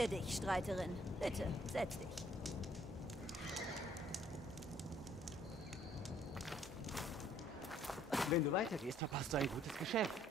sehe dich, Streiterin. Bitte, setz dich. Wenn du weitergehst, verpasst du ein gutes Geschäft.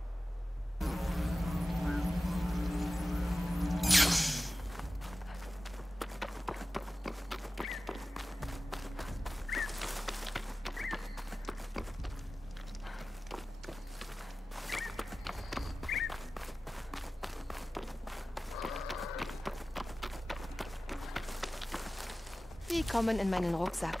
Kommen in meinen Rucksack.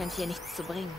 Scheint hier nichts zu bringen.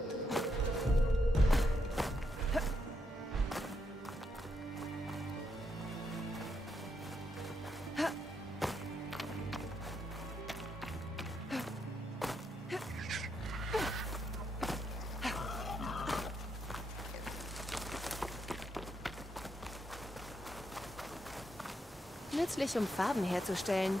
Nützlich, um Farben herzustellen.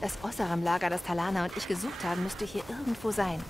Das Ossaram-Lager, das Talana und ich gesucht haben, müsste hier irgendwo sein.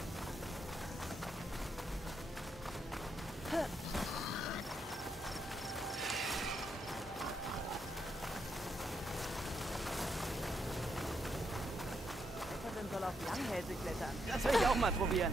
soll auf Langhälse klettern. Das will ich auch mal probieren.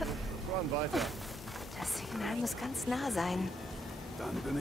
Fahren weiter. Das Signal muss ganz nah sein.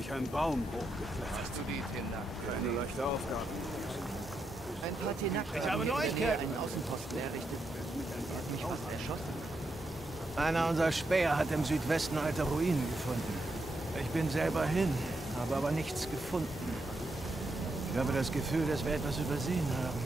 Ich einen Baum hochgeklettert. du die Tinder? Keine leichte Aufgabe. Ein paar Tenacker Ich habe Neuigkeiten. einen Außenposten errichtet. Er hat mich fast erschossen. Einer unserer Späher hat im Südwesten alte Ruinen gefunden. Ich bin selber hin, habe aber nichts gefunden. Ich habe das Gefühl, dass wir etwas übersehen haben.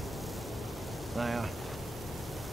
Naja,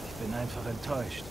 ich bin einfach enttäuscht.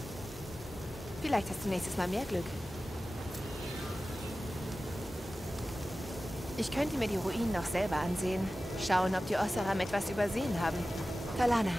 Vielleicht hast du nächstes Mal mehr Glück. Ich könnte mir die Ruinen noch selber ansehen. Schauen, ob die Ossaram etwas übersehen haben. Talana,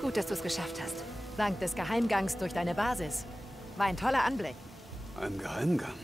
gut, dass du es geschafft hast. Dank des Geheimgangs durch deine Basis. War ein toller Anblick. Ein Geheimgang.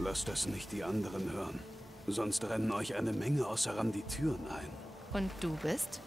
Lasst das nicht die anderen hören. Sonst rennen euch eine Menge außer Ram die Türen ein. Und du bist?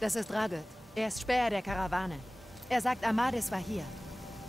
Das ist Ragut. Er ist Späher der Karawane. Er sagt, Amadis war hier.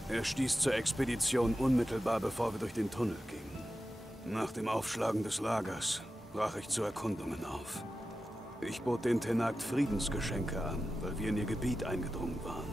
Er stieß zur Expedition unmittelbar bevor wir durch den Tunnel gingen. Nach dem Aufschlagen des Lagers brach ich zu Erkundungen auf. Ich bot den Tenakt Friedensgeschenke an, weil wir in ihr Gebiet eingedrungen waren.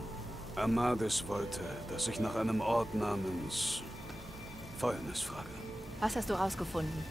Amadis wollte, dass ich nach einem Ort namens Fäulnis frage. Was hast du rausgefunden?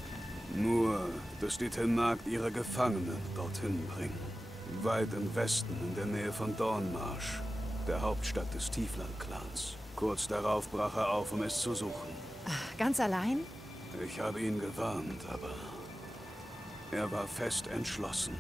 Nur, dass die Tenakt ihre Gefangenen dorthin bringen. Weit im Westen, in der Nähe von Dornmarsch, der Hauptstadt des Tiefland-Clans. Kurz darauf brach er auf, um es zu suchen. Ganz allein? Ich habe ihn gewarnt, aber er war fest entschlossen.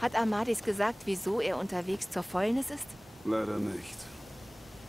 Hat Amadis gesagt, wieso er unterwegs zur Fäulnis ist? Leider nicht.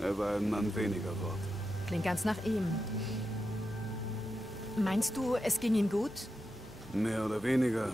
Er war ein Mann weniger Worte. Klingt ganz nach ihm. Meinst du, es ging ihm gut? Mehr oder weniger.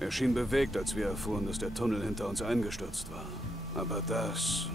Er schien bewegt, als wir erfuhren, dass der Tunnel hinter uns eingestürzt war. Aber das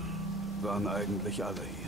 waren eigentlich alle hier.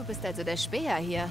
Du bist also der Späher hier.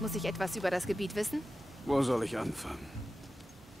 Muss ich etwas über das Gebiet wissen? Wo soll ich anfangen?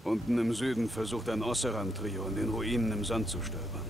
Unten im Süden versucht ein Osseran-Trio in den Ruinen im Sand zu stöbern.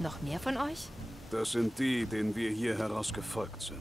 Noch mehr von euch? Das sind die, denen wir hier heraus gefolgt sind.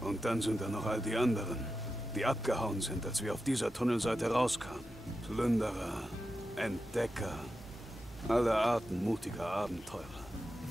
Und dann sind da noch all die anderen, die abgehauen sind, als wir auf dieser Tunnelseite rauskamen. Plünderer, Entdecker, alle Arten mutiger Abenteurer.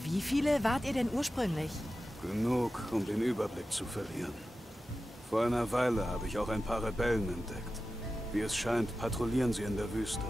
Wie viele wart ihr denn ursprünglich? Genug, um den Überblick zu verlieren. Vor einer Weile habe ich auch ein paar Rebellen entdeckt. Wie es scheint, patrouillieren sie in der Wüste.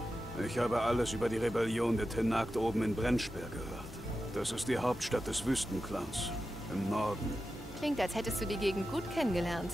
Ich habe alles über die Rebellion der Tenakt oben in Brennsperr gehört. Das ist die Hauptstadt des Wüstenclans. Im Norden. Klingt, als hättest du die Gegend gut kennengelernt.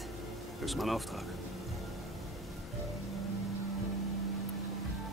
Ist mein Auftrag.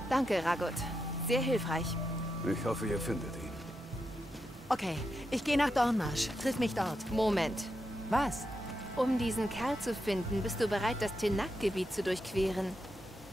Danke, Ragut. Sehr hilfreich. Ich hoffe, ihr findet. Okay, ich gehe nach Dornmarsch. Triff mich dort. Moment. Was? Um diesen Kerl zu finden, bist du bereit, das Tenak-Gebiet zu durchqueren.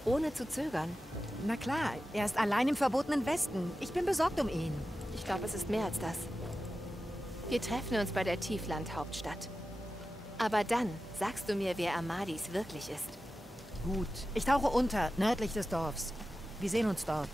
Ohne zu zögern. Na klar, er ist allein im verbotenen Westen. Ich bin besorgt um ihn. Ich glaube, es ist mehr als das. Wir treffen uns bei der Tiefland-Hauptstadt. Aber dann sagst du mir, wer Amadis wirklich ist. Gut. Ich tauche unter, nördlich des Dorfs. Wir sehen uns dort.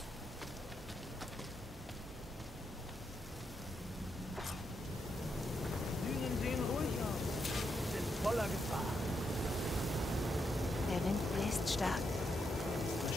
Dünen sehen ruhig aus. Sind voller Gefahr. Der Wind bläst stark.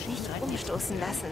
Nicht umstoßen lassen.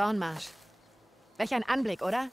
Dornmarsch. Welch ein Anblick, oder?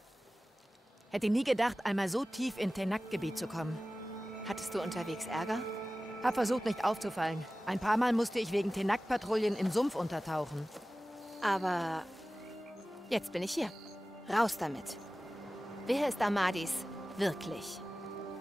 Hätte nie gedacht, einmal so tief in Tenak-Gebiet zu kommen. Hattest du unterwegs Ärger? Hab versucht, nicht aufzufallen. Ein paar Mal musste ich wegen Tenak-Patrouillen im Sumpf untertauchen. Aber jetzt bin ich hier. Raus damit. Wer ist Amadis wirklich?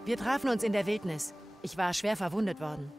Wir trafen uns in der Wildnis. Ich war schwer verwundet worden.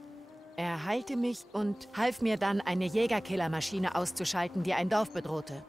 Er heilte mich und half mir dann, eine Jägerkillermaschine auszuschalten, die ein Dorf bedrohte.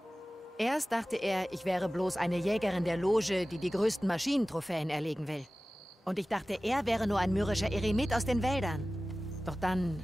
Erst dachte er, ich wäre bloß eine Jägerin der Loge, die die größten Maschinentrophäen erlegen will. Und ich dachte, er wäre nur ein mürrischer Eremit aus den Wäldern. Doch dann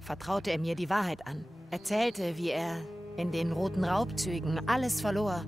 vertraute er mir die Wahrheit an. Erzählte, wie er in den roten Raubzügen alles verlor.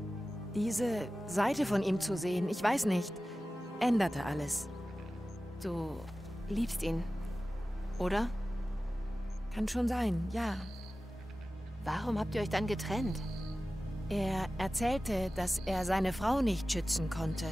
Diese Seite von ihm zu sehen, ich weiß nicht, änderte alles. Du liebst ihn, oder? Kann schon sein, ja. Warum habt ihr euch dann getrennt? Er erzählte, dass er seine Frau nicht schützen konnte.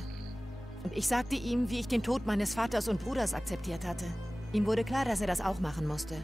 Und ich sagte ihm, wie ich den Tod meines Vaters und Bruders akzeptiert hatte. Ihm wurde klar, dass er das auch machen musste.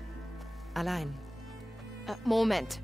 Allein. Äh, Moment.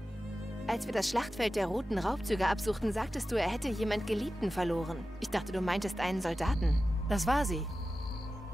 Als wir das Schlachtfeld der roten Raubzüge absuchten, sagtest du, er hätte jemand Geliebten verloren. Ich dachte, du meintest einen Soldaten. Das war sie.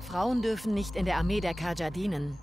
Frauen dürfen nicht in der Armee der Kaja dienen.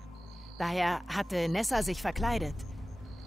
Daher hatte Nessa sich verkleidet.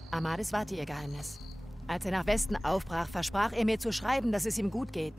Amadis warte ihr Geheimnis. Als er nach Westen aufbrach, versprach er mir zu schreiben, dass es ihm gut geht.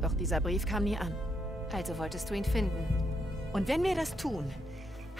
Doch dieser Brief kam nie an. Also wolltest du ihn finden. Und wenn wir das tun,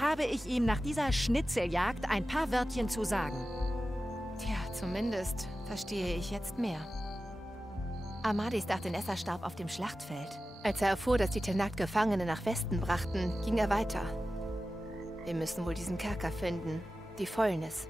habe ich ihm nach dieser Schnitzeljagd ein paar Wörtchen zu sagen. Tja, zumindest verstehe ich jetzt mehr. Amadis dachte, Nessa starb auf dem Schlachtfeld. Als er erfuhr, dass die Tenakt Gefangene nach Westen brachten, ging er weiter. Wir müssen wohl diesen Kerker finden. Die Fäulnis.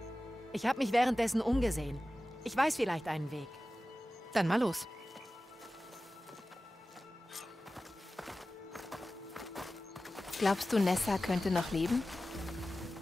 Ich habe mich währenddessen umgesehen. Ich weiß vielleicht einen Weg. Dann mal los. Glaubst du, Nessa könnte noch leben?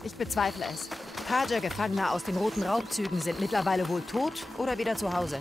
Ich bezweifle es. Kaja-Gefangene aus den roten Raubzügen sind mittlerweile wohl tot oder wieder zu Hause.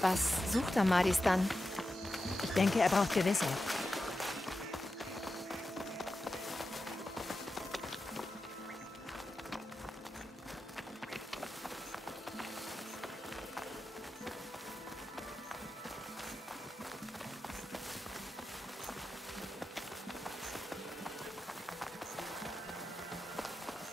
Was sucht Amadis dann? Ich denke, er braucht Gewissheit.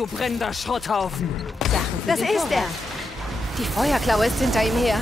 Du brennender Schrotthaufen. Das ist er. Die Feuerklaue ist hinter ihm her.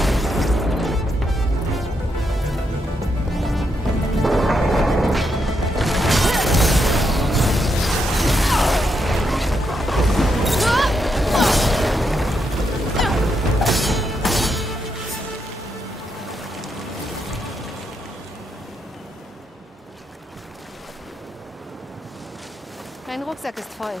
Rucksack ist voll.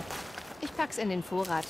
Ich pack's in den Vorrat.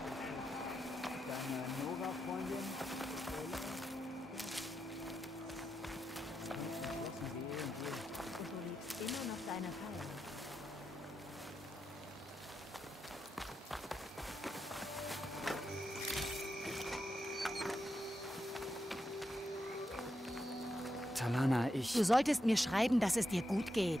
Talana, ich... Du solltest mir schreiben, dass es dir gut geht.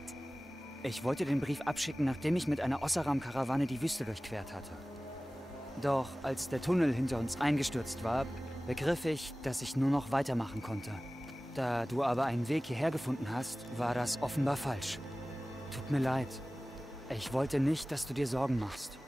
Ich wollte den Brief abschicken, nachdem ich mit einer Ossaram-Karawane die Wüste durchquert hatte. Doch als der Tunnel hinter uns eingestürzt war, begriff ich, dass ich nur noch weitermachen konnte. Da du aber einen Weg hierher gefunden hast, war das offenbar falsch. Tut mir leid. Ich wollte nicht, dass du dir Sorgen machst.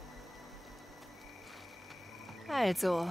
Also,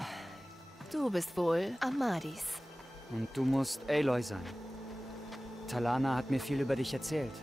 du bist wohl Amadis. Und du musst Aloy sein. Talana hat mir viel über dich erzählt.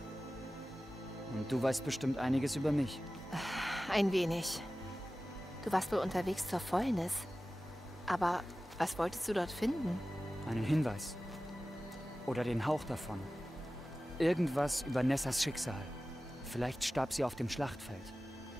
Und du weißt bestimmt einiges über mich. Ein wenig. Du warst wohl unterwegs zur Fäulnis. Aber was wolltest du dort finden? Einen Hinweis. Oder den Hauch davon. Irgendwas über Nessas Schicksal. Vielleicht starb sie auf dem Schlachtfeld.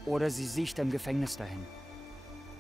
Oder sie siecht im Gefängnis dahin.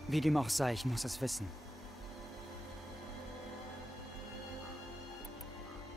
Wie dem auch sei, ich muss es wissen.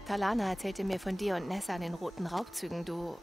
Talana erzählte mir von dir und Nessa an den roten Raubzügen. Du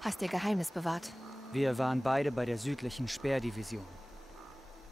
hast ihr Geheimnis bewahrt. Wir waren beide bei der südlichen Speerdivision.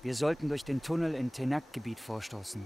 Wir sollten durch den Tunnel in Tenak-Gebiet vorstoßen.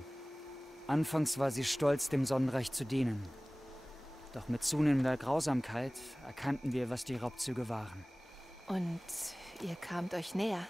Anfangs war sie stolz, dem Sonnenreich zu dienen. Doch mit zunehmender Grausamkeit erkannten wir, was die Raubzüge waren. Und ihr kamt euch näher.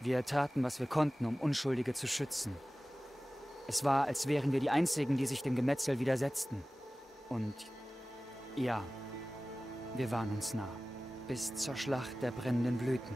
Wir taten, was wir konnten, um Unschuldige zu schützen. Es war, als wären wir die Einzigen, die sich dem Gemetzel widersetzten. Und ja, wir waren uns nah. Bis zur Schlacht der brennenden Blüten.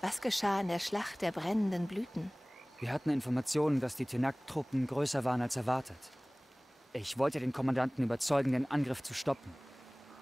Was geschah in der Schlacht der brennenden Blüten? Wir hatten Informationen, dass die Tenak-Truppen größer waren als erwartet. Ich wollte den Kommandanten überzeugen, den Angriff zu stoppen.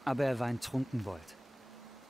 Aber er war ein Trunkenbold.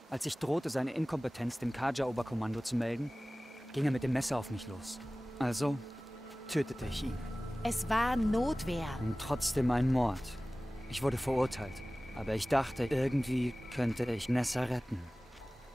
Als ich drohte, seine Inkompetenz dem Kaja-Oberkommando zu melden, ging er mit dem Messer auf mich los. Also tötete ich ihn. Es war Notwehr. Und trotzdem ein Mord. Ich wurde verurteilt. Aber ich dachte, irgendwie könnte ich Nessa retten.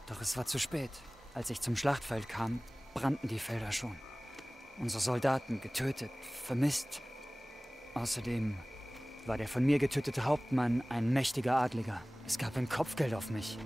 Doch es war zu spät. Als ich zum Schlachtfeld kam, brannten die Felder schon. Unsere Soldaten getötet, vermisst. Außerdem war der von mir getötete Hauptmann ein mächtiger Adliger. Es gab ein Kopfgeld auf mich.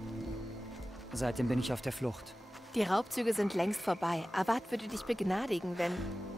Seitdem bin ich auf der Flucht. Die Raubzüge sind längst vorbei. Avad würde dich begnadigen, wenn...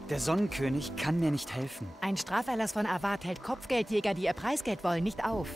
Der Sonnenkönig kann mir nicht helfen. Ein Straferlass von Avad hält Kopfgeldjäger, die ihr Preisgeld wollen, nicht auf.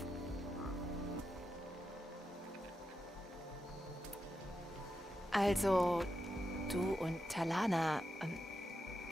Also, du und Talana... Ähm,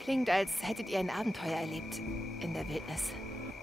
klingt, als hättet ihr ein Abenteuer erlebt. In der Wildnis.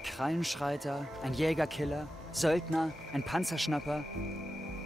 Krallenschreiter, ein Jägerkiller, Söldner, ein Panzerschnapper.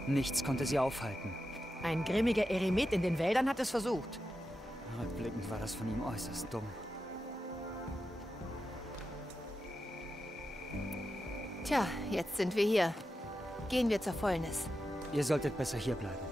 Nichts konnte sie aufhalten. Ein grimmiger Eremit in den Wäldern hat es versucht. Rückblickend war das von ihm äußerst dumm. Tja, jetzt sind wir hier. Gehen wir zur Fäulnis. Ihr solltet besser hier bleiben.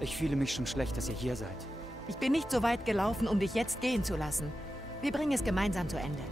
Ich fühle mich schon schlecht, dass ihr hier seid. Ich bin nicht so weit gelaufen, um dich jetzt gehen zu lassen. Wir bringen es gemeinsam zu Ende.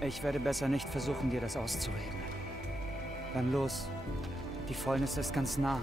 Ich werde besser nicht versuchen, dir das auszureden. Dann los. Die Fäulnis ist ganz nah.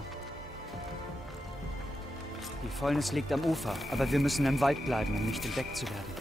Die Fäulnis liegt am Ufer, aber wir müssen im Wald bleiben, um nicht entdeckt zu werden.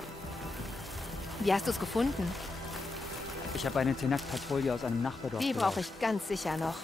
Wie hast du es gefunden? Ich habe eine Tenak-Patrouille aus einem Nachbardorf Die brauche ich ganz sicher noch.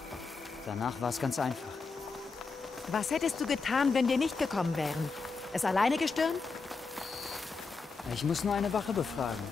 Danach war es ganz einfach. Was hättest du getan, wenn wir nicht gekommen wären? Es alleine gestürmt? Ich muss nur eine Wache befragen.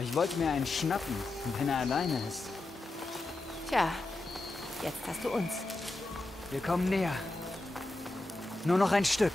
Ich wollte mir einen schnappen, wenn er alleine ist. Tja, jetzt hast du uns. Wir kommen näher. Nur noch ein Stück.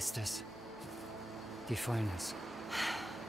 Ist es. Die Fäulnis.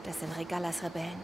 Das sind Regalas Rebellen.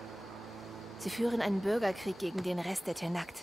Sie führen einen Bürgerkrieg gegen den Rest der Tenakt.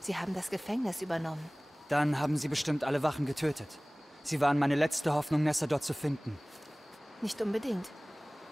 Sie haben das Gefängnis übernommen. Dann haben sie bestimmt alle Wachen getötet. Sie waren meine letzte Hoffnung, Nessa dort zu finden. Nicht unbedingt.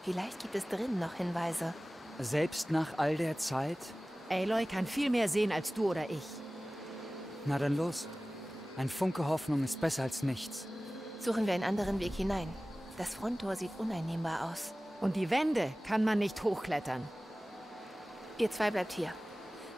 Vielleicht gibt es drinnen noch Hinweise. Selbst nach all der Zeit? Aloy kann viel mehr sehen als du oder ich. Na dann los. Ein Funke Hoffnung ist besser als nichts. Suchen wir einen anderen Weg hinein. Das Fronttor sieht uneinnehmbar aus. Und die Wände kann man nicht hochklettern. Ihr zwei bleibt hier.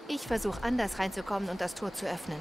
Ich versuche anders reinzukommen und das Tor zu öffnen.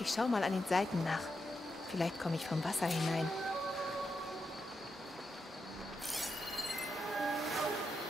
Ich schau mal an den Seiten nach. Vielleicht komme ich vom Wasser hinein.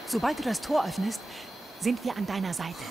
Sobald du das Tor öffnest, sind wir an deiner Seite.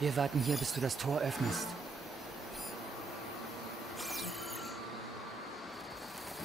Wir warten hier, bis du das Tor öffnest.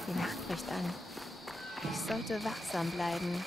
Die Nacht bricht an. Ich sollte wachsam bleiben.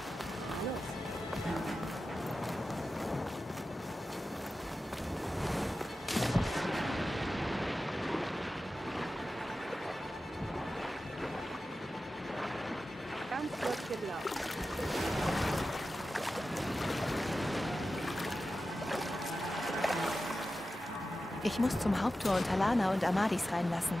Ich muss zum Haupttor und Talana und Amadis reinlassen.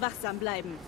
Wachsam bleiben.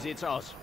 Sieht's aus?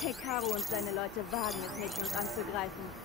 Hekaru und seine Leute wagen es nicht, uns anzugreifen.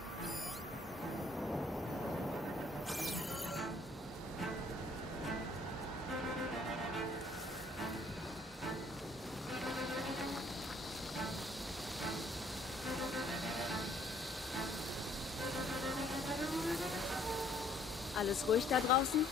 Alles ruhig da draußen?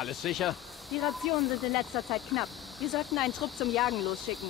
Alles sicher? Die Rationen sind in letzter Zeit knapp. Wir sollten einen Trupp zum Jagen losschicken.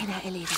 Einer erledigt.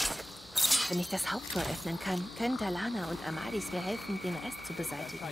Wenn ich das Haupttor öffnen kann, können Talana und Amadis mir helfen, den Rest zu beseitigen.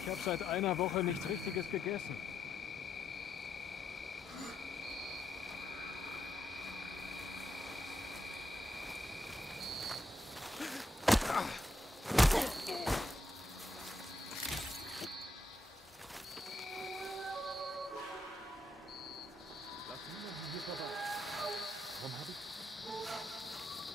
Ich habe seit einer Woche nichts Richtiges gegessen.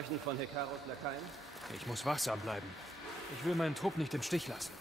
Zeichen von Hekaros Lakaien? Ich muss wachsam bleiben. Ich will meinen Trupp nicht im Stich lassen.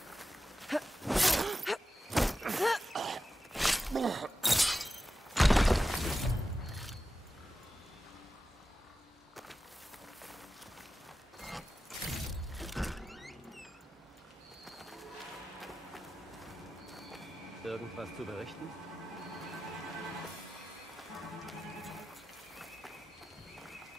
Irgendwas zu berichten?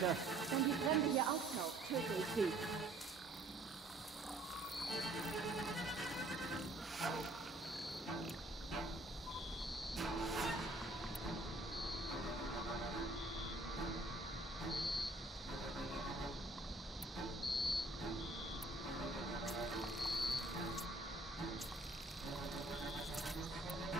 Wenn die Fremde hier auftaucht, töte ich sie.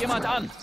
Jemand an.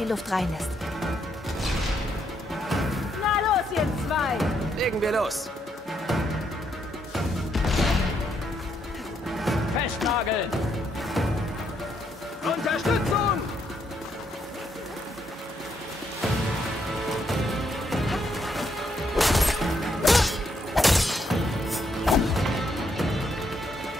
Die Luft rein ist. Na los, ihr zwei! Legen wir los.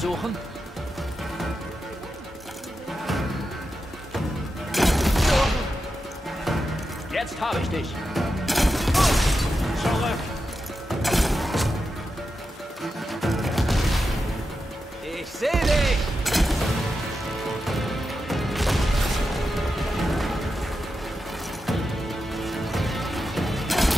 Suchen? Jetzt habe ich dich.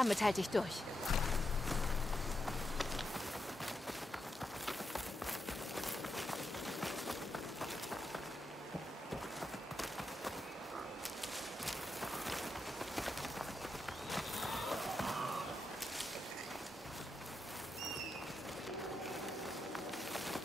Damit halte ich durch.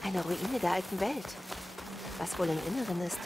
Eine Ruine der alten Welt. Was wohl im Inneren ist.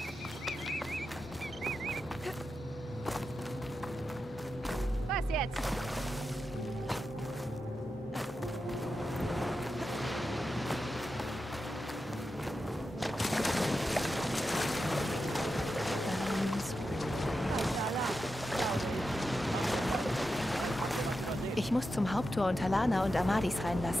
Muss zum Haupttor und Talana und Amadis reinlassen.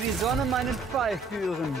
Die Sonne meinen Pfeil führen.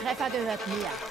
Treffer gehört mir.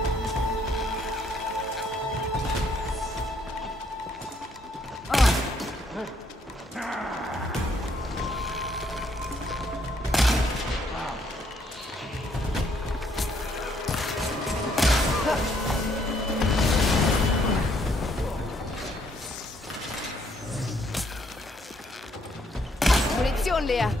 Julia.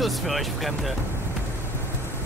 Schluss für euch Fremde.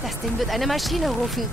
Das Ding wird eine Maschine rufen.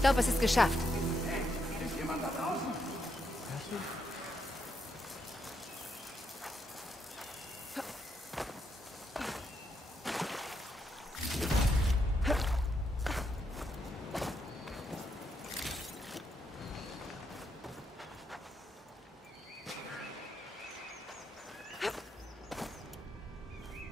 Ich glaube, es ist geschafft.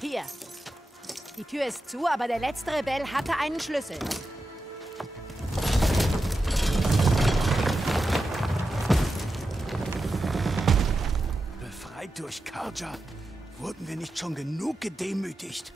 Hier. Die Tür ist zu, aber der letzte Rebell hatte einen Schlüssel. Befreit durch Karja. Wurden wir nicht schon genug gedemütigt?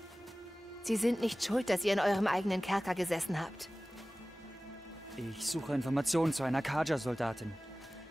Sie sind nicht schuld, dass ihr in eurem eigenen Kerker gesessen habt. Ich suche Informationen zu einer Kaja-Soldatin.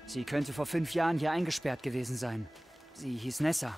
Sie könnte vor fünf Jahren hier eingesperrt gewesen sein. Sie hieß Nessa.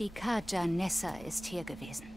Die Kaja Nessa ist hier gewesen.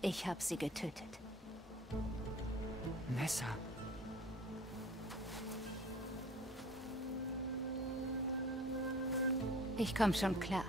Ich habe sie getötet. Nessa? Ich komme schon klar.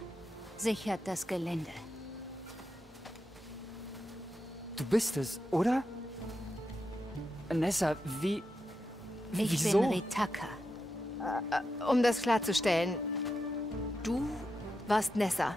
Sichert das Gelände. Du bist es, oder? Nessa, wie... Ich Wieso? bin Ritaka. Um das klarzustellen, du warst Nessa.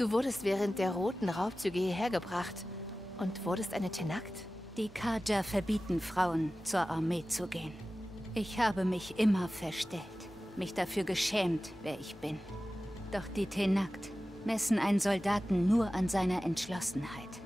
Du wurdest während der roten Raubzüge hierher gebracht und wurdest eine Tenakt? Die Kaja verbieten Frauen, zur Armee zu gehen. Ich habe mich immer verstellt, mich dafür geschämt, wer ich bin. Doch die Tenakt messen einen Soldaten nur an seiner Entschlossenheit.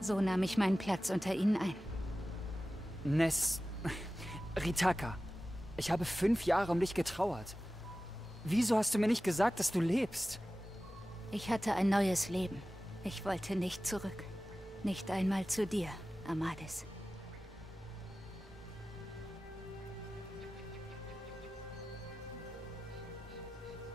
So nahm ich meinen Platz unter ihnen ein. Ness... Ritaka, ich habe fünf Jahre um dich getrauert. Wieso hast du mir nicht gesagt, dass du lebst? Ich hatte ein neues Leben. Ich wollte nicht zurück. Nicht einmal zu dir, Amadis.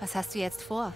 Was hast du jetzt vor?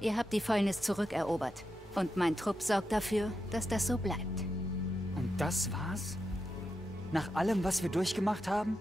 Ihr habt die Fäulnis zurückerobert. Und mein Trupp sorgt dafür, dass das so bleibt. Und das war's? Nach allem, was wir durchgemacht haben?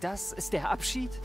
Das ist der Abschied?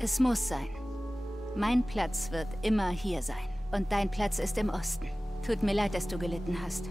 Es muss sein. Mein Platz wird immer hier sein. Und dein Platz ist im Osten. Tut mir leid, dass du gelitten hast.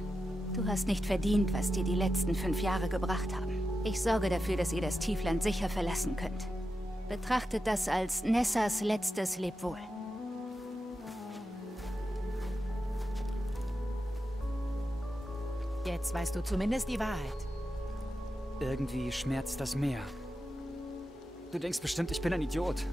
Du hast nicht verdient, was dir die letzten fünf Jahre gebracht haben. Ich sorge dafür, dass ihr das Tiefland sicher verlassen könnt. Betrachtet das als Nessas letztes Lebwohl. Jetzt weißt du zumindest die Wahrheit. Irgendwie schmerzt das mehr. Du denkst bestimmt, ich bin ein Idiot.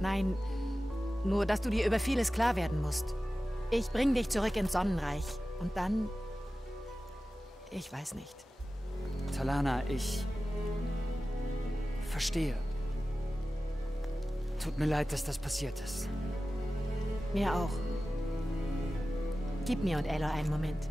Nein, nur dass du dir über vieles klar werden musst. Ich bring dich zurück ins Sonnenreich. Und dann... Ich weiß nicht. Talana, ich... verstehe. Tut mir leid, dass das passiert ist. Mir auch. Gib mir und Aloy einen Moment.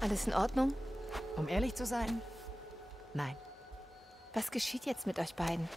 Alles in Ordnung? Um ehrlich zu sein? Nein. Was geschieht jetzt mit euch beiden?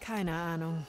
Keine Ahnung.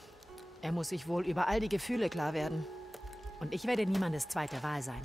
Er muss sich wohl über all die Gefühle klar werden. Und ich werde niemandes zweite Wahl sein.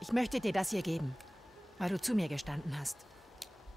Ich möchte dir das hier geben, weil du zu mir gestanden hast.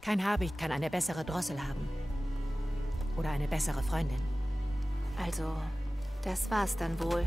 Kein Habicht kann eine bessere Drossel haben. Oder eine bessere Freundin. Also, das war's dann wohl.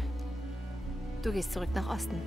Du gehst zurück nach Osten.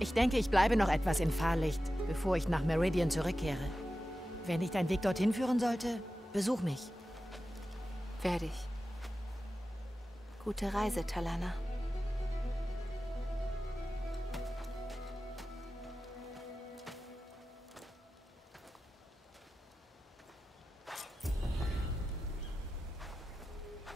Ich denke, ich bleibe noch etwas in Fahrlicht, bevor ich nach Meridian zurückkehre. Wenn dich dein Weg dorthin führen sollte, besuch mich. Werde ich. Gute Reise, Talana.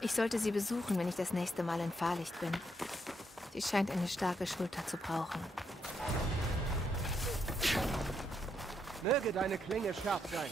Ich sollte sie besuchen, wenn ich das nächste Mal in Fahrlicht bin. Sie scheint eine starke Schulter zu brauchen. Möge deine Klinge scharf sein.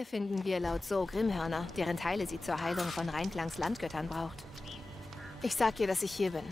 Hier finden wir laut So Grimmhörner, deren Teile sie zur Heilung von Reinklangs Landgöttern braucht. Ich sag ihr, dass ich hier bin.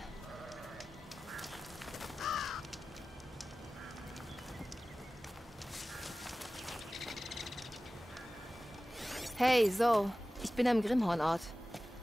Hey, So. Ich bin am Grimmhornort.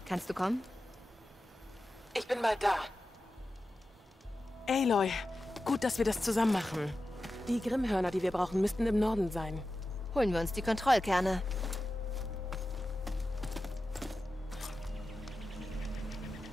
Kannst du kommen? Ich bin mal da. Aloy, gut, dass wir das zusammen machen. Die Grimmhörner, die wir brauchen, müssten im Norden sein. Holen wir uns die Kontrollkerne.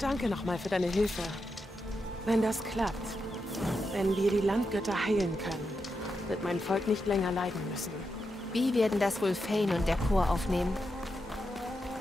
Danke nochmal für deine Hilfe. Wenn das klappt, wenn wir die Landgötter heilen können, wird mein Volk nicht länger leiden müssen. Wie werden das wohl Fane und der Chor aufnehmen?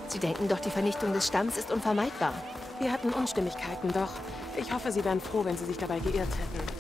Sie denken doch, die Vernichtung des Stamms ist unvermeidbar. Wir hatten Unstimmigkeiten, doch ich hoffe, sie wären froh, wenn sie sich dabei geirrt hätten.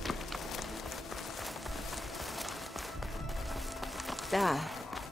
Da,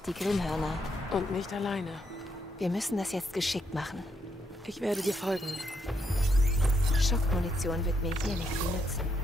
die Grimmhörner. Und nicht alleine. Wir müssen das jetzt geschickt machen. Ich werde dir folgen. Schockmunition wird mir hier nicht viel nützen.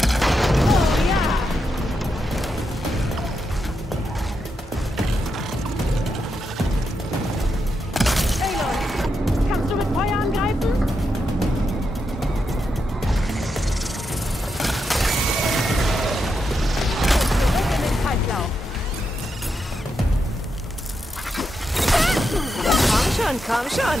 Schon!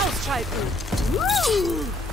Ausschalten. Wurden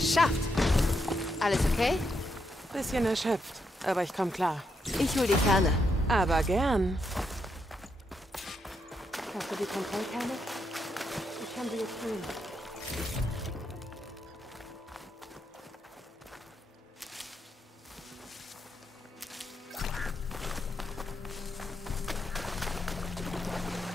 Geschafft. Alles okay? Bisschen erschöpft, aber ich komme klar. Ich hol die Kerne. Aber gern. Hast du die Kontrollkerne? Ich kann sie jetzt holen.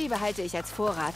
Die behalte ich als Vorrat.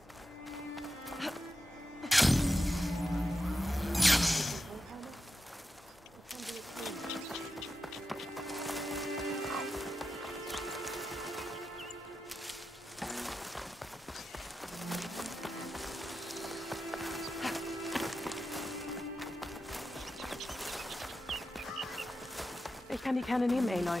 Ich kann die Kerne nehmen, Aloy.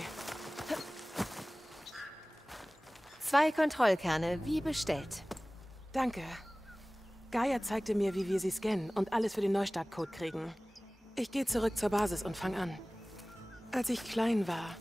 Zwei Kontrollkerne, wie bestellt. Danke. Gaia zeigte mir, wie wir sie scannen und alles für den Neustartcode kriegen. Ich gehe zurück zur Basis und fang an. Als ich klein war,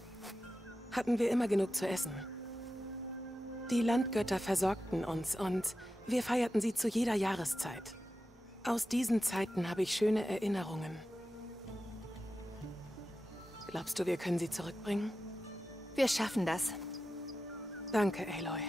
hatten wir immer genug zu essen. Die Landgötter versorgten uns und wir feierten sie zu jeder Jahreszeit. Aus diesen Zeiten habe ich schöne Erinnerungen. Glaubst du, wir können sie zurückbringen? Wir schaffen das. Danke, Aloy.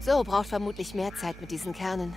So braucht vermutlich mehr Zeit mit diesen Kernen.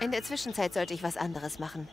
In der Zwischenzeit sollte ich was anderes machen.